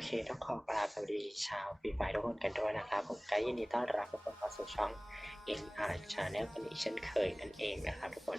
อเคต้องขอกราบสวัสดีชาวฟรีไฟทุกคนกันด้วยนะครับผมก็ยินดีต้อนรับทุกคนเข้าสู่ช่อง NR Channel กันอีกเช่นเคยนั่นเองนะครับทุกคน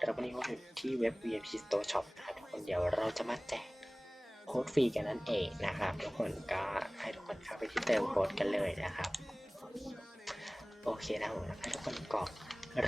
เราวันนี้ก็อยู่ที่เว็บ VIP Store Shop นะครับทุกคนเดี๋ยวเราจะมาแจกโค้ดฟรีกันนั่นเองนะครับ ทุกคนก็ให้ทุกคนเข้าไปที่เติมโค้ดกันเลยนะครับโอเคนะผมให้ทุกคนกรอก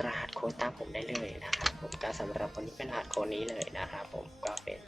รหัสโค้ดตามผมได้เลยนะครับผมก็สำหรับวันนี้เป็นรหัสโค้ดนี้เลยนะครับผมก็เป็น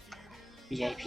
VIP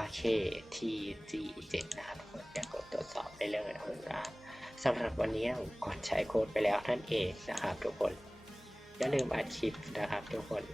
RKTG 7 นะครับทุกคนจะกดตรวจสอบได้เลยนะผมนะสำหรับวันนี้ผมกดใช้โค้ดไปแล้วนั่นเองนะครับทุกคน อย่าลืมอัดคลิปนะครับทุกคน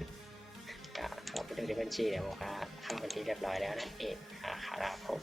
ก็เข้าไปดูในบัญชีเดี๋ยวผมก็เข้าบัญชีเรียบร้อยแล้วนั่นเองนะครับผม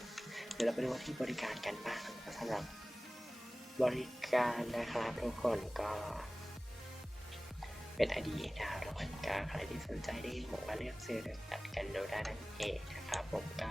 เดี๋ยวเราไปดูที่บริการกันบ้างสำหรับบริการนะครับทุกคนก็เป็นไอดีนะครับทุกคนก็ใครที่สนใจได้ผมก็เลือกซื้อเลือกตัดกันดูได้นั่นเอ งนะครับผมก็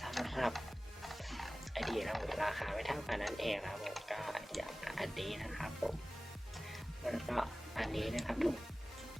สำหรับไอเดีนะผมราคาไม่เท่ากันนั่นเองนะครับผมก็อย่างอันนี้นะครับผมแล้วก็อันนี้นะครับทุก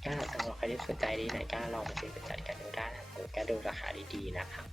ก็สำหรับใครที่สนใจดีไหนก็ลองมาซื้อไปจัดกันดูได้นะผมก็ดูราคาดีๆนะครับ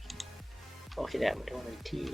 โอเคเดี๋ยวมาดูกันที่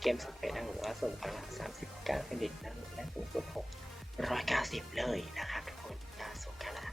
เกมสเปนนะผมว่าส่งพลัง30การผลิตนะผมได้สูงสุด6ร้อยเก้าสิบเลยนะครับทุกคนดาวสุกาละ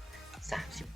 สามสิบ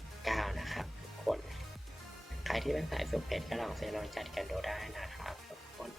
ที่เป็นสายสุกเป็ดก็ลองเซลองจัดกันดูได้นะครับทุกคน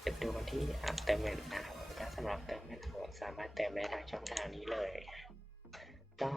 เดี๋ยวดูกันที่อ่าเติมเงินนะครับผมก็สำหรับเติมเงินผมสามารถเติมได้ทางช่องทางนี้เลย ก็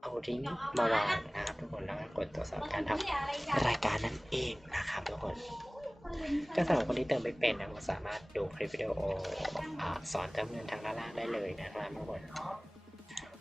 เอาลิงก์มาวางนะครับทุกคนแล้วก็กดตรวจสอบการทำรายการนั่นเองนะครับทุกคนก็สำหรับคนที่เติมไม่เป็นนะผมสามารถดูคลิปวิดีโอสอนเติมเงินทางด้านล่างได้เลยนะครับทุกคน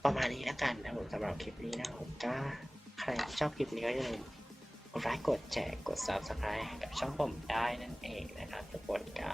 ประมาณนี้แล้วกันนะผมสำหรับคลิปนี้นะผมก็ใครชอบคลิปนี้ก็อย่าลืม กดไลค์กดแชร์กด subscribe กับช่องผมได้นั่นเองนะครับทุกคนก็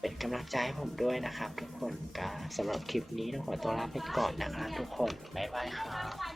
เป็นกำลังใจให้ผมด้วยนะครับ ทุกคนก็สำหรับคลิปนี้ต้องขอตัวลาไปก่อนนะครับ ทุกคนบ๊ายบายครับ